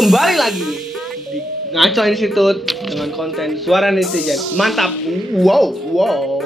kembali lagi di Ngaco Institute dengan konten suara netizen. Mantap. Wow, wow.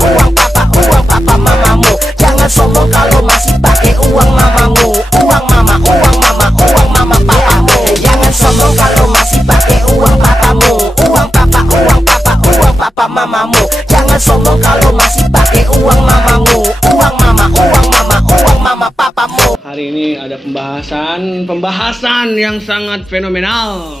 Mamamu Jangan sombong kalau masih pakai uang mamamu Uang mama, uang mama, uang mama papamu Hari ini ada pembahasan pembahasan yang sangat fenomenal.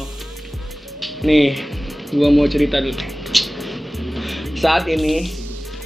Nih, gua mau cerita dulu. Saat ini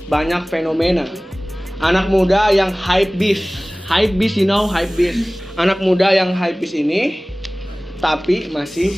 banyak fenomena anak muda yang hype beast. Hype beast, you know, hype beast. Anak muda yang hype beast ini tapi masih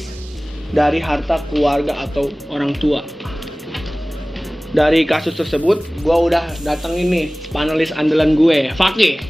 dari harta keluarga atau orang tua. Dari kasus tersebut, gua udah datengin nih panelis andalan gue, Fakih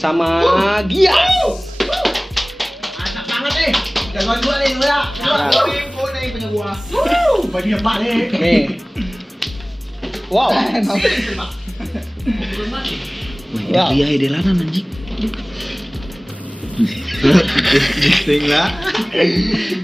sama Gia. Mantap banget nih. Jagoan gua nih, Nah. info nih punya gua. Bagi apa nih? Nih. Wow. Wow. Iya, ide lanan anjing.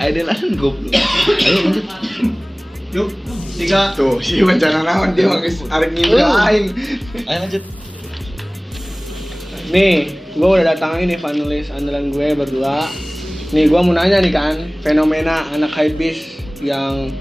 Ide lanan goblok. Ayo lanjut. Yuk, tiga. Tuh, si bencana naon dia manggis arek ngibrain. Ayo lanjut. Nih, gue udah datang ini panelis andalan gue berdua. Nih, gue mau nanya nih kan, fenomena anak hypebeast yang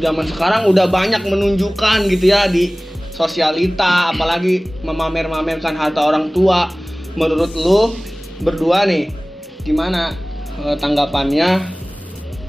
zaman sekarang udah banyak menunjukkan gitu ya di sosialita, apalagi memamer-mamerkan harta orang tua. Menurut lu berdua nih, gimana eh, tanggapannya?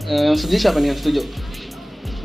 Eh, yang setuju siapa nih yang setuju?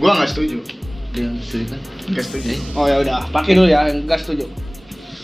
Gua enggak setuju. Dia setuju kan? Enggak setuju. Eh, Oh ya udah, pakai dulu ya yang gak setuju.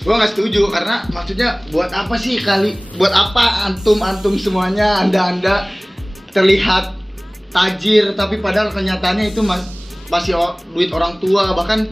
Gua nggak setuju karena maksudnya buat apa sih kali buat apa antum antum semuanya anda anda terlihat tajir tapi padahal kenyataannya itu mas- masih o- duit orang tua bahkan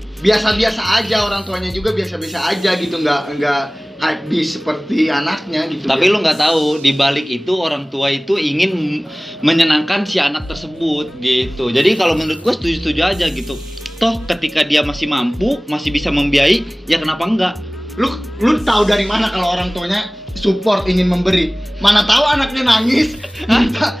biasa-biasa aja orang tuanya juga biasa-biasa aja gitu nggak nggak habis seperti anaknya gitu Tapi lu nggak tahu di balik itu orang tua itu ingin menyenangkan si anak tersebut gitu. Jadi kalau menurut gua setuju-setuju aja gitu. Toh ketika dia masih mampu, masih bisa membiayai, ya kenapa enggak? lu lu tahu dari mana kalau orang tuanya support ingin memberi? Mana tahu anaknya nangis. Minta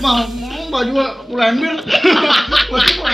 mau mau baju kulembir baju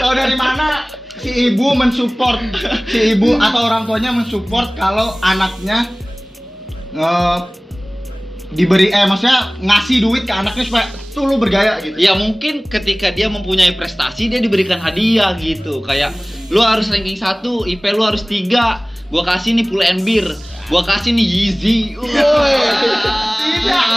tahu dari mana si ibu mensupport si ibu atau orang tuanya mensupport kalau anaknya eh, diberi eh maksudnya ngasih duit ke anaknya supaya tuh lu bergaya gitu Ya mungkin ketika dia mempunyai prestasi dia diberikan hadiah gitu. Kayak lu harus ranking 1, IP lu harus 3. Gua kasih nih full and beer. Gua kasih nih Yeezy. Woi.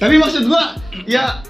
Tapi maksud gua ya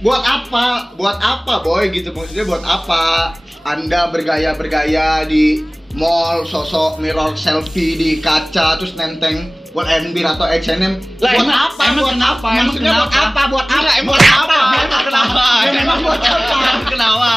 buat apa? Buat apa, boy gitu maksudnya buat apa? Anda bergaya-bergaya di mall sosok mirror selfie di kaca terus nenteng buat Enbir atau H&M Lah, buat emang- apa? emang buat kenapa? apa? Emang Maksudnya buat kenapa? apa? Buat apa? Emang buat apa? Emang kenapa? Ya, memang buat apa? Emang kenapa?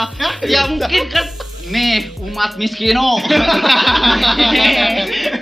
Ya mungkin kan nih umat miskino.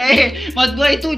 eh, maksud gua itu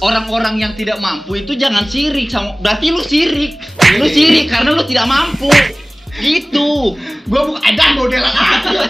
orang-orang yang tidak mampu itu jangan sirik sama berarti lu sirik. Lu sirik karena lu tidak mampu. Gitu. Gua bukan edan modelan aja.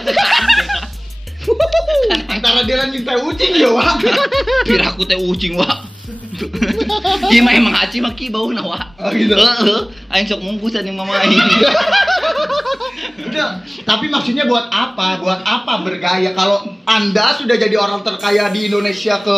Antara dia dan cinta ucing ya, Wak. Piraku teh ucing wa. Gimana emang aci maki bau na wa. Oh, gitu. Heeh. Aing sok mungkusan yang mama aing. Udah, tapi maksudnya buat apa? Buat apa bergaya? Kalau Anda sudah jadi orang terkaya di Indonesia ke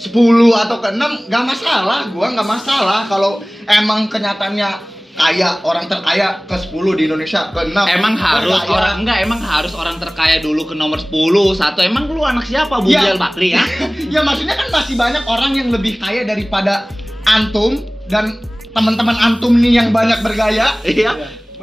10 atau ke 6, nggak masalah. Gua nggak masalah kalau emang kenyataannya kaya, orang terkaya ke 10 di Indonesia, ke 6. Emang harus bergaya. orang enggak emang harus orang terkaya dulu ke nomor 10 satu emang lu anak siapa Budi Ya. Bakri ya ya maksudnya kan masih banyak orang yang lebih kaya daripada antum dan teman-teman antum nih yang banyak bergaya iya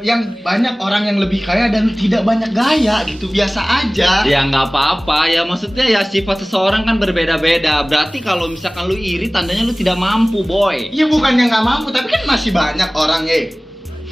yang banyak orang yang lebih kaya dan tidak banyak gaya gitu biasa aja ya nggak apa-apa ya maksudnya ya sifat seseorang kan berbeda-beda berarti kalau misalkan lu iri tandanya lu tidak mampu boy Iya bukannya nggak mampu, tapi kan masih banyak orang ya.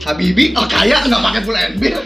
Habibi, oh kaya nggak pakai full and beer.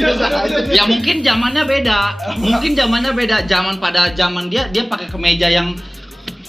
biasa aja. ya mungkin zamannya beda mungkin zamannya beda zaman pada zaman dia dia pakai kemeja yang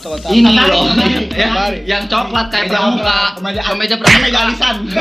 Ini loh ya, yang coklat kayak pramuka? Kemeja- kemeja pramuka kemeja alisan.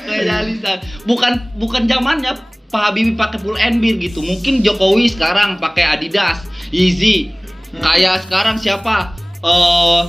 kemeja alisan bukan bukan zamannya Pak Habibie pakai full beer gitu mungkin Jokowi sekarang pakai Adidas Yeezy kayak sekarang siapa eh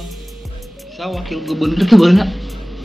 saya wakil gubernur tuh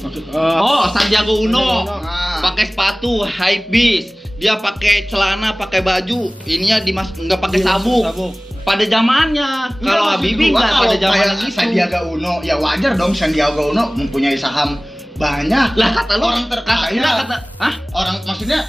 Maksud, eh, Oh, Sandiago Uno. Ah. Pakai sepatu high beast. Dia pakai celana, pakai baju. Ininya dimas nggak pakai Iya, sabuk. sabuk. Pada zamannya. Kalau Habibie nggak pada zaman kayak. Sandiaga Uno, ya wajar dong Sandiaga Uno mempunyai saham banyak. Lah kata lu orang terkaya. Kata, kata, Hah? orang maksudnya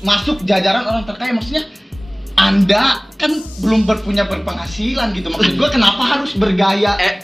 masuk jajaran orang terkaya maksudnya anda kan belum berpunya berpenghasilan gitu maksud gua kenapa harus bergaya Eh,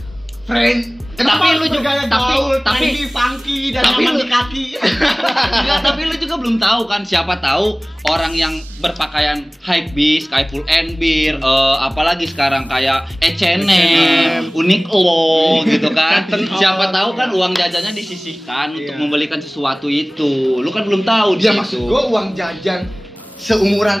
friend kenapa Tapi lu juga- tapi- gaul tapi- funky dan tapi lu- di kaki Enggak, tapi lu juga belum tahu kan siapa tahu orang yang berpakaian high beast kayak full and beer, eh, apalagi sekarang kayak H&M, Uniqlo gitu kan. Siapa tahu kan iya. uang jajannya disisihkan untuk Iya. membelikan sesuatu itu. Lu kan belum tahu di ya maksud gua uang jajan seumuran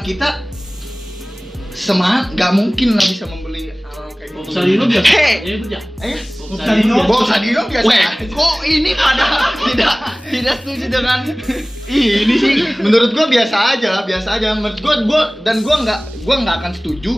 kita semangat nggak mungkin lah bisa membeli hal kayak gitu Sadino biasa. Hei! Iya, eh Bob Sadino Sadino. Bob Sadino biasa Weh, kok ini pada tidak tidak setuju dengan ini sih? menurut gua biasa aja biasa aja menurut gua gua dan gua nggak gua nggak akan setuju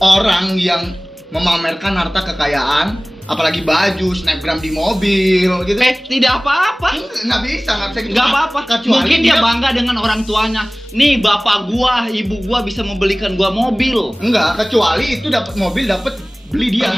orang yang memamerkan harta kekayaan apalagi baju snapgram di mobil gitu Eh, tidak apa-apa. nggak bisa nggak bisa gitu Nggak apa-apa. Kecuali Mungkin dia bangga dengan orang tuanya. Nih, bapak gua, ibu gua bisa membelikan gua mobil. enggak kecuali itu dapat mobil dapat beli dia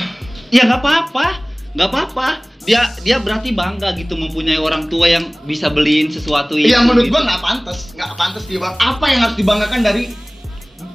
Ya nggak apa-apa. Nggak apa-apa. Dia dia berarti bangga gitu mempunyai orang tua yang bisa beliin sesuatu. Iya menurut gitu. gua nggak pantas nggak pantas dia bang apa yang harus dibanggakan dari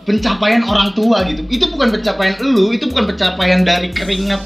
pencapaian orang tua gitu itu bukan pencapaian lu itu bukan pencapaian dari keringat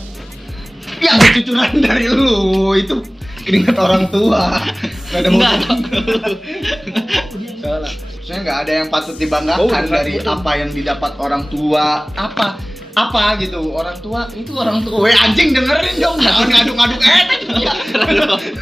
yang bercucuran dari lu itu keringat orang tua nggak ada Enggak. salah. Maksudnya nggak ada yang patut dibanggakan Oh, udah, dari udah. apa yang didapat orang tua apa apa gitu orang tua itu orang tua Weh anjing dengerin dong jangan ngaduk-ngaduk eh.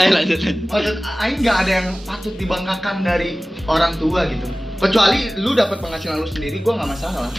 Ayo lanjut. maksud Aing nggak ada yang patut dibanggakan dari orang tua gitu. Kecuali lu dapat penghasilan lu sendiri gua nggak masalah.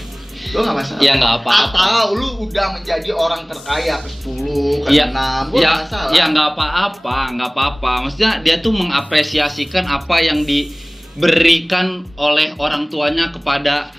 Gua nggak masalah. Ya, nggak apa-apa. atau lu udah menjadi orang terkaya ke 10 ke Ya, 6 gua ya, nggak masalah. ya nggak apa-apa, nggak apa-apa. Maksudnya dia tuh mengapresiasikan apa yang diberikan oleh orang tuanya kepada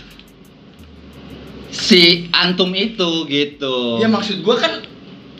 si antum itu gitu. Ya maksud gua kan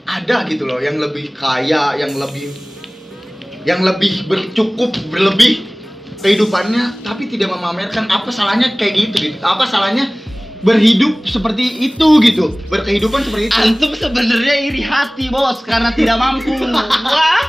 ada gitu loh yang lebih kaya, yang lebih yang lebih bercukup, berlebih kehidupannya tapi tidak memamerkan apa salahnya kayak gitu gitu. Apa salahnya berhidup seperti itu gitu. Berkehidupan seperti itu. Antum sebenarnya iri hati bos karena tidak mampu. Wah, ah?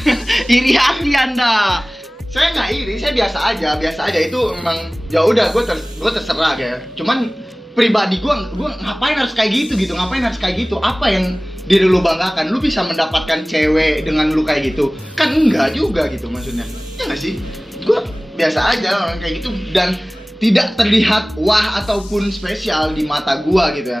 iri hati anda. Saya nggak iri, saya biasa aja, biasa aja itu emang ya udah gua ter, gua terserah ya. Cuman pribadi gua gua ngapain harus kayak gitu gitu ngapain harus kayak gitu? Apa yang diri lu banggakan? Lu bisa mendapatkan cewek dengan lu kayak gitu? Kan enggak juga gitu maksudnya. Ya nggak sih? Gua biasa aja orang kayak gitu dan tidak terlihat wah ataupun spesial di mata gua gitu ya.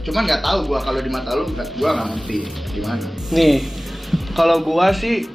Cuman nggak tahu gua kalau di mata lu gua nggak ngerti gimana. Nih, kalau gua sih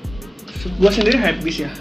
gua sendiri habis ya.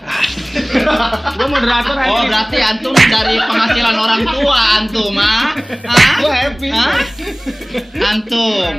gua moderator Oh habis. berarti antum dari penghasilan orang tua antum ah? Hah? Gua happy. Hah? Antum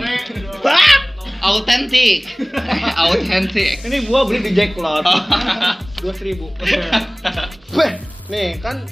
autentik autentik Ini gua beli di Jacklot. Dua seribu. Weh, nih kan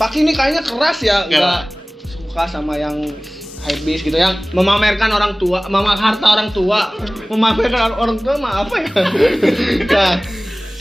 Paki ini kayaknya keras ya, nggak suka sama yang habis gitu yang memamerkan orang tua, mama harta orang tua, memamerkan orang tua mah apa ya? nah,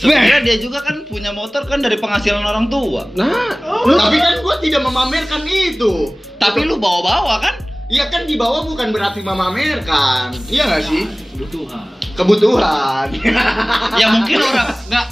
Sebenarnya dia juga kan punya motor kan dari penghasilan orang tua. nah, lu tapi kan gua tidak memamerkan itu Tapi lu bawa-bawa kan? Iya kan di bawah bukan berarti memamerkan iya nggak sih Kebutuhan. kebutuhan Ya mungkin orang nggak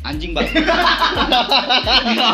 anjing bang. ya,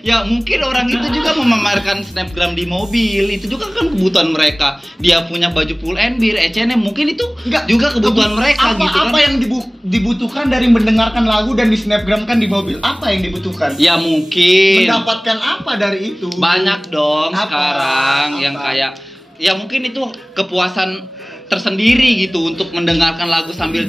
ya mungkin orang itu juga memamerkan snapgram di mobil itu juga kan kebutuhan mereka. Dia punya baju full and beer, H&M mungkin itu Enggak, juga kebutuhan kebu- mereka apa, gitu kan. Apa yang dibu- dibutuhkan dari mendengarkan lagu dan di snapgramkan di mobil? Apa yang dibutuhkan? Ya mungkin Mendapatkan apa dari itu? banyak dong Apa? sekarang yang Apa? kayak ya mungkin itu kepuasan tersendiri gitu untuk mendengarkan lagu sambil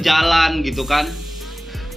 jalan gitu kan.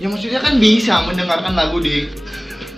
Ya maksudnya kan bisa mendengarkan lagu di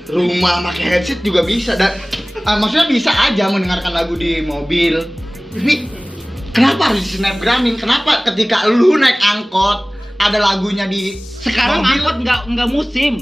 rumah pakai headset juga bisa. Dan ah, maksudnya bisa aja mendengarkan lagu di mobil. Ini kenapa harus di snapgramin kenapa ketika lu naik angkot ada lagunya di Sekarang mobil, angkot nggak nggak musim.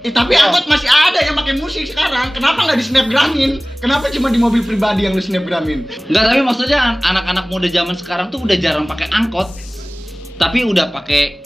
Eh, tapi angkot masih ada yang pakai musik sekarang kenapa nggak di snapgramin kenapa cuma di mobil pribadi yang lu snapgramin Nggak tapi maksudnya an- anak-anak muda zaman sekarang tuh udah jarang pakai angkot. Tapi udah pakai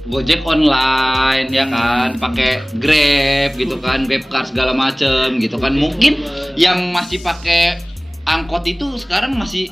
Gojek online ya kan, pakai Grab gitu kan, Grabcar segala macem gitu kan. Mungkin yang masih pakai angkot itu sekarang masih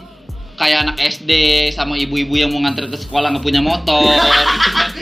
kayak anak SD sama ibu-ibu yang mau nganter ke sekolah nggak punya motor gitu kan.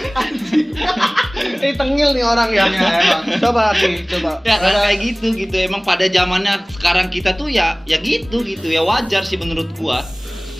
Ini tengil nih orang ya. Iya, emang. Coba Ki, coba. ya kan kayak gitu gitu emang pada zamannya sekarang kita tuh ya ya gitu gitu ya wajar sih menurut gua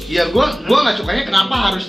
ya gua gua nggak sukanya kenapa harus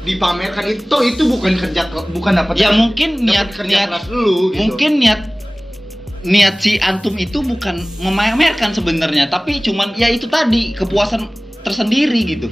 dipamerkan itu itu bukan kerja bukan dapat ya mungkin niat kerja niat keras lu gitu. mungkin niat niat si antum itu bukan memamerkan sebenarnya tapi cuman ya itu tadi kepuasan tersendiri gitu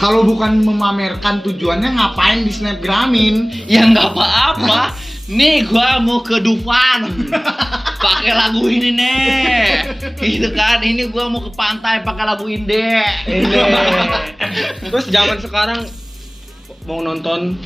kalau bukan memamerkan tujuannya ngapain di snapgramin ya nggak apa-apa. Nih gua mau ke Dufan. Pakai lagu ini nih gitu kan? Ini gua mau ke pantai pakai lagu inde. Ini. Terus zaman sekarang mau nonton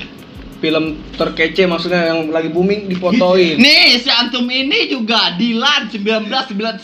film terkece maksudnya yang lagi booming difotoin. nih si antum ini juga Dilan 1991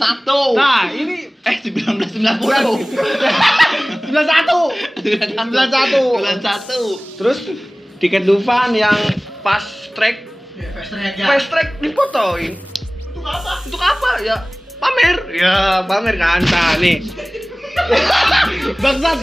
Nah, ini eh 1990 91. 91 Terus tiket Dufan yang pas track fast track difotoin. Untuk apa? Untuk apa? Ya pamer. Ya pamer kan. Nah, nih. Bangsat.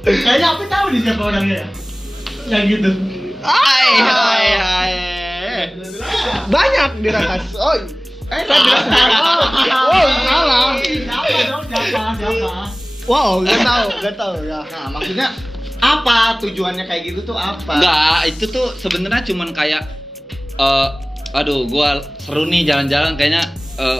Kayaknya apa tahu nih siapa orangnya ya? Yang gitu. Hai hai hai. Banyak dirakas. Oh, eh saya dirakas. Oh, oh, salah. siapa siapa Wow, gak tahu, gak tahu ya. nah maksudnya apa tujuannya kayak gitu tuh apa? Enggak, itu tuh sebenarnya cuman kayak eh aduh gua seru nih jalan-jalan. Kayaknya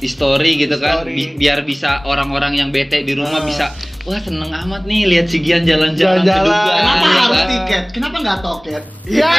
eh history gitu kan. Bi- biar bisa orang-orang yang bete di rumah Ah. bisa wah seneng amat nih lihat si Gian jalan-jalan ke Jalan-jalan. Dubai kenapa ya harus kan? tiket kenapa nggak toket Ya.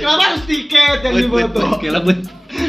kenapa harus tiket yang Buat- buat- difoto buat-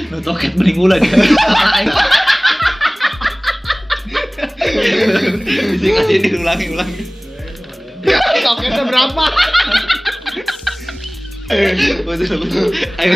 no toket mending ulah dia. Bisa kasih diulangi ulangi. Toketnya berapa? Betul betul. Ayo.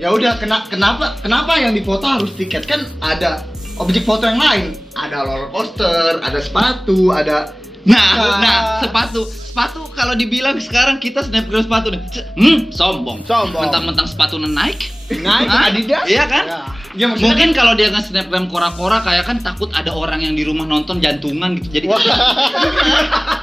Ya udah kena, kenapa kenapa yang difoto harus tiket kan ada objek foto yang lain ada roller coaster ada sepatu ada Nah, Nah. nah, sepatu, sepatu kalau dibilang sekarang kita snapgram sepatu nih, hmm, sombong. Sombong. Mentang-mentang sepatu. Nike, Hah? Adidas. Iya kan? Ya. Ya maksudnya Mungkin kalau dia nge snapgram kora-kora kayak kan takut ada orang yang di rumah nonton jantungan gitu. Jadi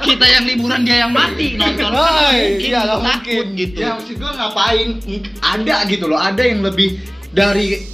kita yang liburan dia yang mati nonton. Kan Woi, mungkin iya, takut mungkin. gitu. ya maksud gua ngapain ada gitu loh ada yang lebih dari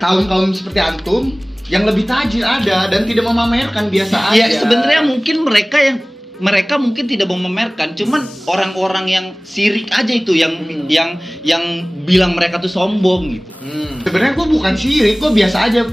kaum kaum seperti antum yang lebih tajir ada dan tidak memamerkan biasa Ya aja sebenarnya mungkin mereka yang mereka mungkin tidak mau memamerkan, cuman orang-orang yang sirik aja itu yang Hmm. yang yang bilang mereka tuh sombong gitu. Hmm. Sebenarnya gue bukan sirik, gue biasa aja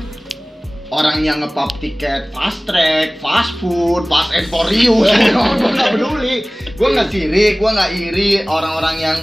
orang yang ngepop tiket fast track, fast food, fast and furious, gue nggak peduli. Gue nggak sirik, gue nggak iri orang-orang yang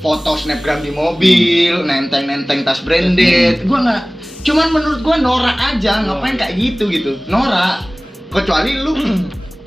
foto snapgram di mobil, nenteng-nenteng tas branded. Gue nggak. Cuman menurut gue norak aja, ngapain kayak gitu gitu, norak. Kecuali lu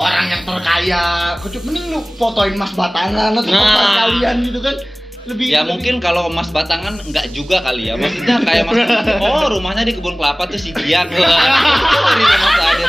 orang yang terkaya, kecuali mending lu fotoin mas batangan atau Nah. apa kalian gitu kan. Lebih Ya lebih- mungkin kalau Mas Batangan enggak juga kali ya. Maksudnya kayak Mas Oh, rumahnya di kebun kelapa tuh si Dian. Wah, Sorry Mas Ade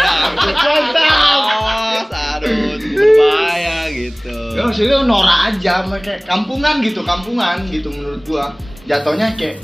Oh, aduh, berbahaya gitu. Ya maksudnya norak aja, kayak kampungan gitu, kampungan gitu menurut gua. Jatuhnya kayak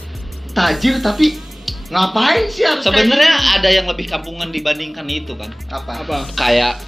tajir tapi ngapain sih Sebenarnya ada yang lebih kampungan dibandingkan itu kan. apa? Apa? Kayak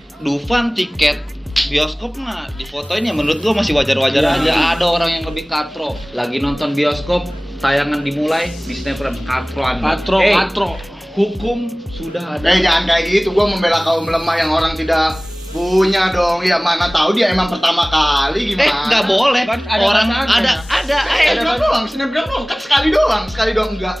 Dufan tiket bioskop mah difotoin ya menurut gua masih wajar-wajar Iya. aja. Ada orang yang lebih katro, lagi nonton bioskop, tayangan dimulai di snapgram katro Anda. Katro, Eh, katro. hukum sudah ada. Eh jangan kayak gitu, gua membela kaum lemah yang orang tidak Punya dong, ya mana tahu dia emang pertama kali Eh, gimana? nggak boleh. Kan ada Orang batasannya. ada ada eh, Snapgram doang, snapgram doang, kan sekali doang, sekali doang enggak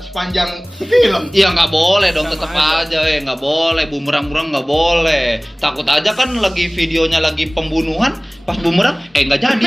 sepanjang film. Iya nggak boleh dong, Sama tetap aja. aja ya nggak boleh. Bumerang-bumerang nggak boleh. Takut aja kan lagi videonya lagi pembunuhan, pas bumerang eh nggak jadi.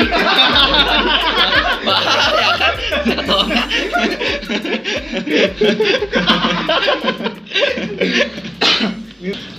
Bahaya kan? Jatuhnya.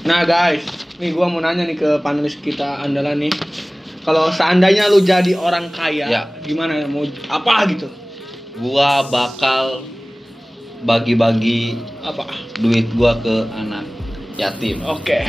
Nah guys, nih gua mau nanya nih ke panelis kita andalan nih. Kalau seandainya lu jadi orang kaya, Ya. gimana mau apa gitu? Gua bakal bagi-bagi Apa? duit gua ke anak yatim. Oke.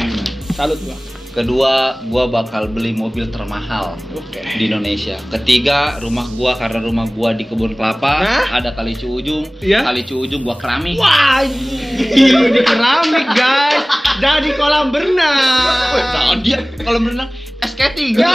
Salut gua. Kedua, gua bakal beli mobil termahal Oke. di Indonesia. Ketiga, rumah gua karena rumah gua di kebun kelapa, Hah? ada kali Ciujung. Iya? Kali Ciujung gua keramik. Wah, ini keramik guys. Jadi kolam berenang. Jangan dia kalau berenang es skating. Ya,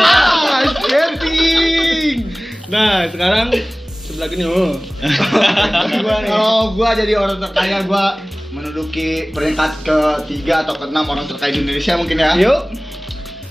skating. Nah, sekarang sebelah gini oh. Kalau gua jadi orang terkaya, gua menduduki peringkat ketiga atau keenam orang terkaya di Indonesia mungkin ya. Yuk,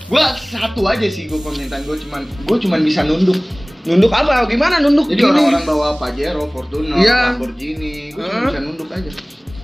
Gua satu aja sih gua permintaan gua cuman gua cuman bisa nunduk. nunduk apa? Gimana nunduk Jadi orang-orang bawa Pajero, Fortuner, Iya. Lamborghini, gua cuma bisa nunduk aja.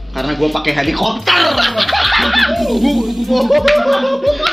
Karena gua pakai helikopter.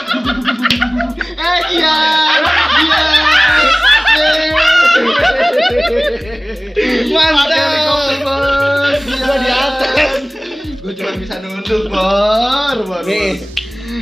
bisa nunduk, Bor. Bor, Nih,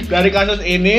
dari kasus ini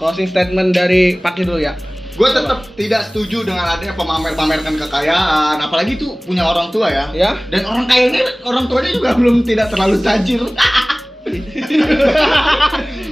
closing statement dari Pak dulu ya. Gue tetap tidak setuju dengan adanya pemamer-pamerkan kekayaan, apalagi itu punya orang tua ya. Ya. Dan orang kaya ini orang tuanya juga belum tidak terlalu tajir.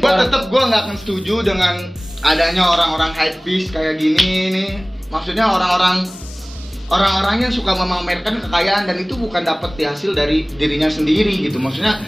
gue tetap gue nggak akan setuju dengan adanya orang-orang hype beast kayak gini nih. Maksudnya orang-orang orang-orang yang suka memamerkan kekayaan dan itu bukan dapat hasil dari dirinya sendiri gitu. Maksudnya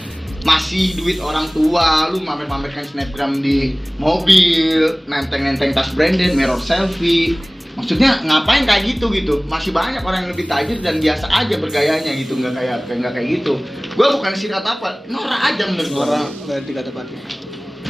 masih duit orang tua, lu mamer-mamerkan snapgram di mobil, nenteng-nenteng tas branded, mirror selfie. Maksudnya ngapain kayak gitu gitu? Masih banyak orang yang lebih tajir dan biasa aja bergayanya gitu, nggak kayak nggak kayak gitu. Gua bukan sirat apa, norak aja menurut gua. Orang berarti kata Pak.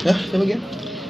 Ya.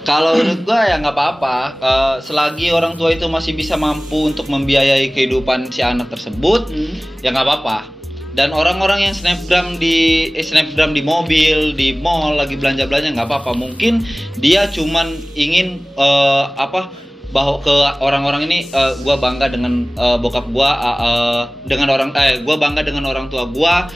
Kalau menurut gua ya nggak apa-apa. Eh, selagi orang tua itu masih bisa mampu untuk membiayai kehidupan si anak tersebut, Hmm. ya nggak apa-apa. Dan orang-orang yang snapgram di eh, snapgram di mobil, di mall lagi belanja-belanja nggak apa-apa. Mungkin dia cuman ingin eh, apa bahwa ke orang-orang ini eh, gua bangga dengan eh, bokap gua eh, eh, dengan orang eh gua bangga dengan orang tua gua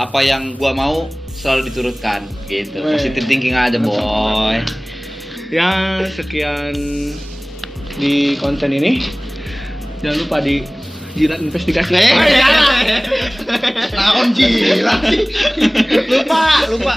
apa yang gua mau selalu diturutkan gitu. Weh. Positive thinking aja, boy. Ya, sekian di konten ini. Jangan lupa di jilat investigasi. Eh, jangan. Naon jilat sih? lupa, lupa.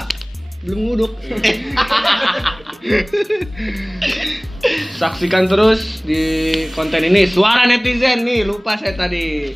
Belum nguduk. Saksikan terus di konten ini suara netizen nih, lupa saya tadi.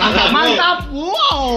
mantap, mantap. Wow.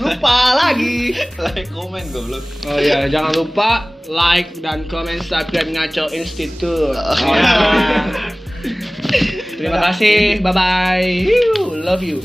Lupa lagi. like komen goblok Oh iya, jangan lupa like dan komen subscribe Ngaco Institute. Oh, Ya. Terima kasih, bye bye. Love you.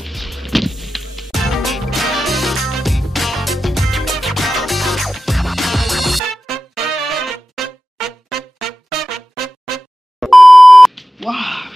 Wah,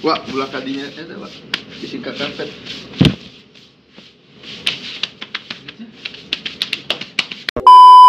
Wah, bola kadinya ada, Pak. Disingkat karpet.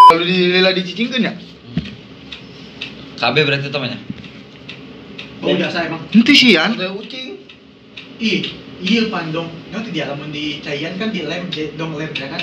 Kalau di Lila dicicingkeun ya? KB berarti namanya Oh biasa emang. Henteu sih ya. Ada ucing. Ih, iya pandong. Nanti dia lamun di cayan kan di lem, dong lem ya kan.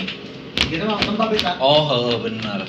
Kita mah tempat beta. oh heeh, benar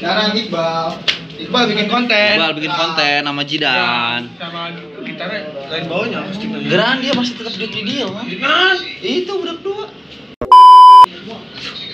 Sekarang Iqbal. Iqbal bikin konten. Iqbal bikin konten sama Jidan sama gitarnya lain bawahnya pasti. Geran dia masih tetap di di dia kan Nah, itu udah dua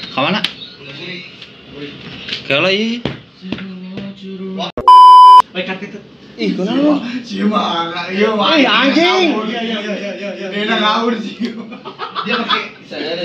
ke mana kalau iya Baik kata itu. Ih kenapa mana? Iya, mah. Eh, anjing. Iya iya iya iya iya. Dia udah ngawur sih. Dia pakai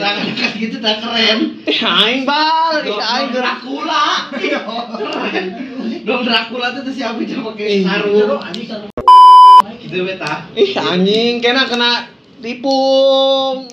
tangan kasih gitu tak keren. Eh, aing bal, ih aing. Dracula. Keren. Dong Dracula itu siapa yang pakai Ih, sarung. Anjing. Gitu beta. Ih anjing, kena kena tipung.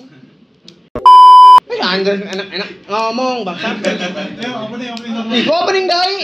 Eh anjir enak-enak ngomong bangsat. Nih, apa nih? Ih, opening dai.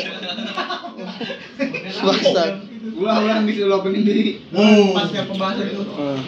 Bangsat. Gua ulang di solo opening di. Wow. Pas ya pembahasan itu. Eh.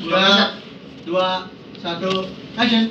Dua, dua, satu, action.